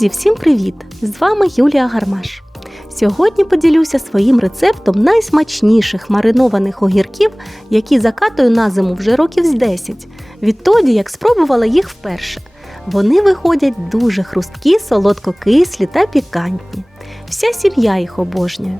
Друзі, всім привіт! З вами Юлія Гармаш. Сьогодні поділюся своїм рецептом найсмачніших маринованих огірків, які закатую на зиму вже років з 10, відтоді як спробувала їх вперше. Вони виходять дуже хрусткі, солодкокислі та пікантні. Вся сім'я їх обожнює.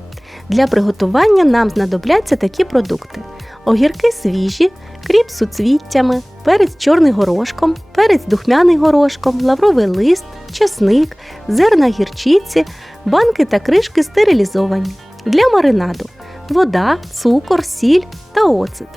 Для приготування нам знадобляться такі продукти: огірки свіжі, кріп з суцвіттями, перець чорний горошком, перець духмяний горошком, лавровий лист, чесник, зерна гірчиці, банки та кришки стерилізовані. Для маринаду вода, цукор, сіль та оцет.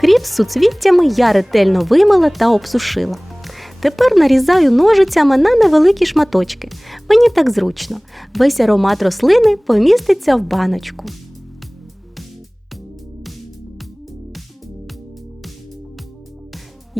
Кріп з суцвіттями я ретельно вимила та обсушила. Тепер нарізаю ножицями на невеликі шматочки. Мені так зручно. Весь аромат рослини поміститься в баночку.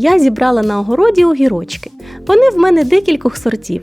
Я зібрала на огороді огірочки. Вони в мене декількох сортів.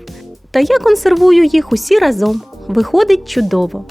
Та я консервую їх усі разом. Виходить чудово.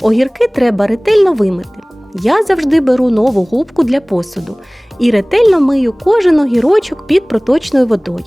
Огірки треба ретельно вимити. Я завжди беру нову губку для посуду і ретельно мию кожен огірочок під проточною водою.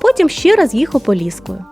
Потім ще раз їх ополіскую.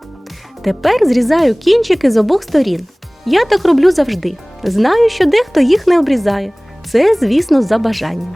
Тепер зрізаю кінчики з обох сторін. Я так роблю завжди. Знаю, що дехто їх не обрізає. Це, звісно, за бажанням.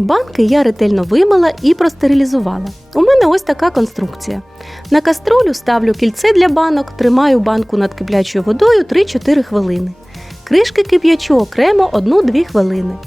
Банки я ретельно вимила і простерилізувала. У мене ось така конструкція. На каструлю ставлю кільце для банок, тримаю банку над киплячою водою 3-4 хвилини. Кришки кип'ячу окремо 1-2 хвилини.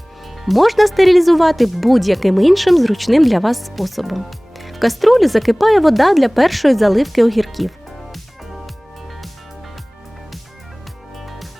Можна стерилізувати будь-яким іншим зручним для вас способом. В каструлі закипає вода для першої заливки огірків.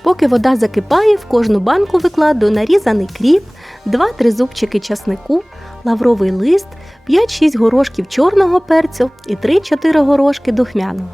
Поки вода закипає, в кожну банку викладаю нарізаний кріп, 2-3 зубчики часнику, лавровий лист, 5-6 горошків чорного перцю і 3-4 горошки духмяного.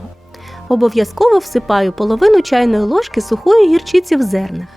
Обов'язково всипаю половину чайної ложки сухої гірчиці в зернах.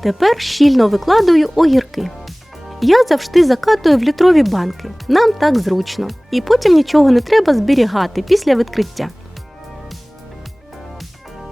Тепер щільно викладаю огірки. Я завжди закатую в літрові банки. Нам так зручно. І потім нічого не треба зберігати після відкриття.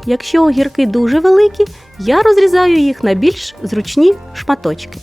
Якщо огірки дуже великі, я розрізаю їх на більш зручні шматочки.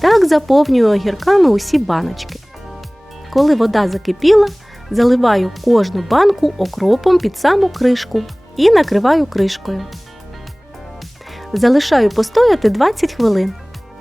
Так заповнюю огірками усі баночки. Коли вода закипіла, заливаю кожну банку окропом під саму кришку і накриваю кришкою. Залишаю постояти 20 хвилин.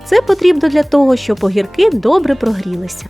Це потрібно для того, щоб огірки добре прогрілися.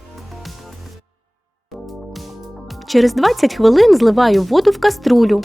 Через 20 хвилин зливаю воду в каструлю.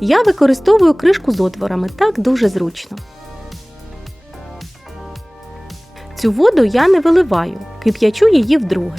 Я використовую кришку з отворами, так дуже зручно. Цю воду я не виливаю, кип'ячу її вдруге.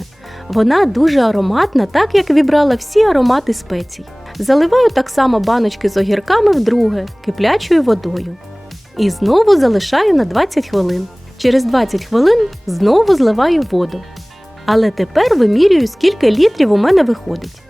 Вона дуже ароматна, так як вібрала всі аромати спецій. Заливаю так само баночки з огірками вдруге, киплячою водою. І знову залишаю на 20 хвилин. Через 20 хвилин знову зливаю воду. Але тепер вимірюю, скільки літрів у мене виходить.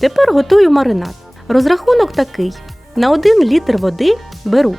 Тепер готую маринад. Розрахунок такий: на 1 літр води беру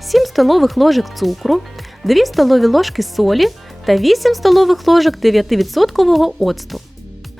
7 столових ложок цукру, 2 столові ложки солі та 8 столових ложок 9% оцту.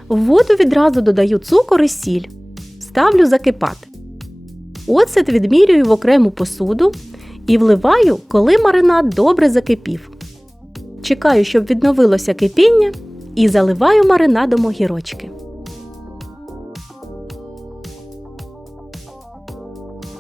В воду відразу додаю цукор і сіль. Ставлю закипати. Оцет відмірюю в окрему посуду і вливаю, коли маринад добре закипів. Чекаю, щоб відновилося кипіння, і заливаю маринадом огірочки.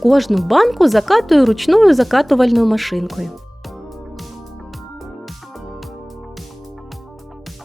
Кожну банку закатую ручною закатувальною машинкою.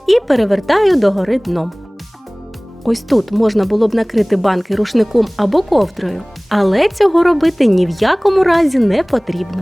І перевертаю догори дном. Ось тут можна було б накрити банки рушником або ковдрою, але цього робити ні в якому разі не потрібно,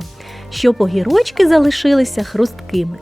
щоб огірочки залишилися хрусткими.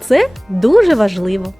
Це дуже важливо.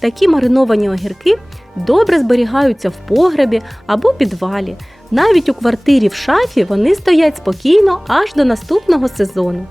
Такі мариновані огірки добре зберігаються в погребі або підвалі. Навіть у квартирі в шафі вони стоять спокійно аж до наступного сезону.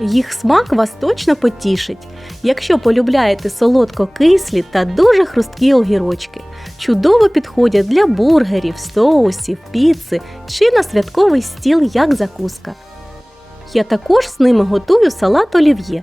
Їх смак вас точно потішить, якщо полюбляєте солодко-кислі та дуже хрусткі огірочки. Чудово підходять для бургерів, соусів, піци чи на святковий стіл як закуска. Я також з ними готую салат олів'є.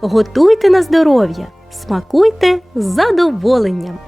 Готуйте на здоров'я, смакуйте з задоволенням!